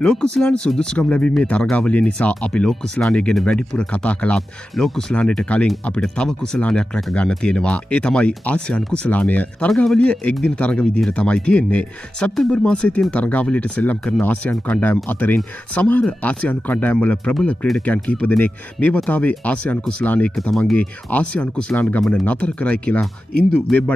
ලෝකුස්ලාන සුදුසුකම් ලැබීමේ තරගාවලිය නිසා අපි ලෝකුස්ලානය ගෙන වැඩිපුර කතා කළත් ලෝකුස්ලානයට කලින් අපිට තව කුසලානයක් රැක ගන්න තියෙනවා. ඒ තමයි ආසියන් කුසලානය. තරගාවලිය එක්දින තරග විදිහට තමයි තියෙන්නේ. සැප්තෙම්බර් මාසේ තියෙන තරගාවලියට සෙල්ලම් කරන ආසියානු කණ්ඩායම් අතරින් සමහර ආසියානු කණ්ඩායම්වල ප්‍රබල ක්‍රීඩකයන් කීප දෙනෙක් මේ වතාවේ ආසියානු කුස්ලානයක තමන්ගේ ආසියානු කුස්ලාන ගමන නතර කරයි කියලා ඉන්දු වෙබ්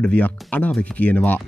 අඩවියක් අනාවක කියනවා.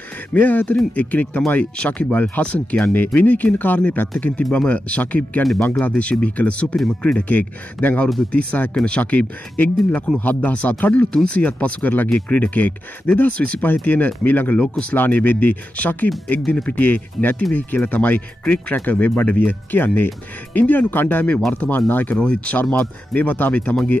මේ අතරින් එක්කෙනෙක් තමයි ශකිබල් හසන් කියන්නේ. විනය කියන කාරණය පැත්තකින් ඉතින් තිබම ශකීබ් කියන්නේ බංගලාදේශය බිහි කළ සුපිරිම ක්‍රීඩකයෙක්. දැන් අවුරුදු 36ක් වෙන ශකීබ් එක්දින ලකුණු 7000ත් කඩලු 300ක් පසු කරලා ගිය ක්‍රීඩකයෙක්. 2025 තියෙන මීළඟ ලෝකුස්ලානයේ වෙද්දී ශකීබ් එක්දින පිටියේ නැති වෙයි කියලා තමයි ක්‍රික් ට්‍රැකර් වෙබ් අඩවිය කියන්නේ. ඉන්දියානු කණ්ඩායමේ වර්තමාන නායක රෝහිත් ශර්මාත් මේ වතාවේ තමන්ගේ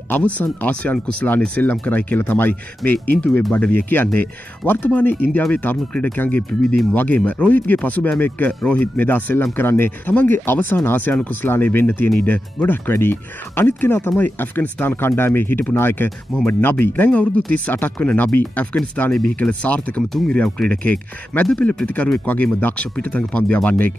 අවසන් ආසියානු කුස්ලානේ සෙල්ලම් කරයි කියලා තමයි මේ ඉන්දු වෙබ් අඩවිය කියන්නේ. වර්තමානයේ ඉන්දියාවේ තරුණ ක්‍රීඩකයන්ගේ පිවිදීම් වගේම රෝහිත්ගේ පසුබෑම එක්ක රෝහිත් මෙදා සෙල්ලම් කරන්නේ තමන් තමන්ගේ අවසාන ආසියානු කුස්ලානේ වෙන්න තියෙන ඉඩ ගොඩක් වැඩි. අනිත් කෙනා තමයි ඇෆ්ගනිස්තාන කණ්ඩායමේ හිටපු නායක මොහමඩ් නබී. දැන් අවුරුදු 38ක් වෙන නබී ඇෆ්ගනිස්තානයේ බිහි කළ සාර්ථකම තුන්විරියව් ක්‍රීඩකයෙක්. මැදපෙළ ප්‍රතිකරුවෙක් වගේම දක්ෂ පිටතඟ පන්දු යවන්නෙක්.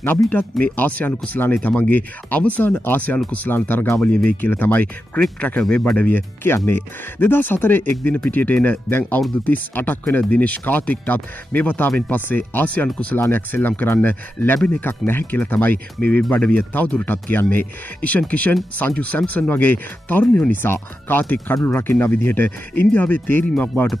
නබීටත් මේ ආසියානු කුස්ලානේ තමන්ගේ අවසාන ආසියානු කුස්ලාන තරගාවලිය වෙයි කියලා තමයි ක්‍රික් ට්‍රැකර් වෙබ් අඩවිය කියන්නේ. 2004 එක් දින පිටියට එන දැන් අවුරුදු 38ක් වෙන දිනේෂ් කාතික්ටත් මේ වතාවෙන් පස්සේ ආසියානු කුසලානයක් සෙල්ලම් කරන්න ලැබෙන එකක් නැහැ කියලා තමයි මේ වෙබ් අඩවිය තවදුරටත් කියන්නේ. ඉෂන් කිෂන් සංජු සැම්සන් වගේ තරුණයෝ නිසා කාතික් කඩුළු රකින්න විදිහට ඉන්දියාවේ තේරීමක් බවට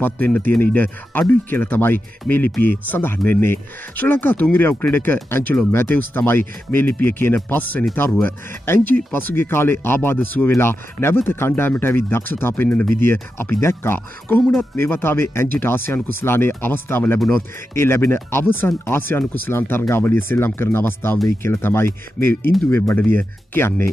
පත්වෙන්න තියෙන ඉඩ අඩුයි කියල තමයි මේ ලිපියේ සඳහන් වෙන්නේ. ශ්‍ර ලංකා තුංගරියව් ක්‍රඩක ඇංචලෝ මැතෙවස් තමයි මේ ලිපිය කියන පස්සනි තරුව. ඇංජි පසුගේ කාලේ ආබාධ සුව වෙලා නැවත කණ්ඩායමට ඇවි දක්ෂතා පෙන්න්න විදිිය අපි දැක්කා. කොහොමුණත් මේ වතාවේ ඇංජිට ආසියන් කුස්ලානේ අවස්ථාව ලැබුණොත් ඒ ලැබෙන අවසන් ආසියන් කුස්ලාන් තරගාවලිය සෙල්ලම් කරන අවස්ථාව වෙයි කියල තමයි තමයි මේ ඉන්දුවේ බඩවිය කියන්නේ.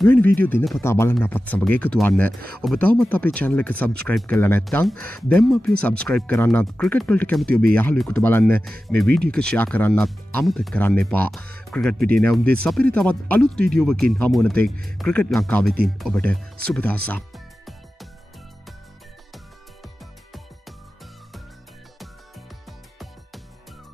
මෙවැනි වීඩියෝ දිනපතා බලන්න අපත් සමග එකතුවන්න ඔබ තවමත් අපේ චැනල එක සබස්ක්‍රයිබ් කල නැත්තං දැම් අපිය සබස්ක්‍රයිබ් කරන්නත් ක්‍රිකට්වලට කැමති ඔබේ යහලෙකුට බලන්න මේ වීඩියක ෂයා කරන්නත් අමත කරන්න එපා ක්‍රිකට් පිටේ නැවම්දේ සපිරි තවත් අලුත් වීඩියෝවකින් හමුවනතෙක් ක්‍රිකට් ලංකාවෙතින් ඔබට සුපදසා.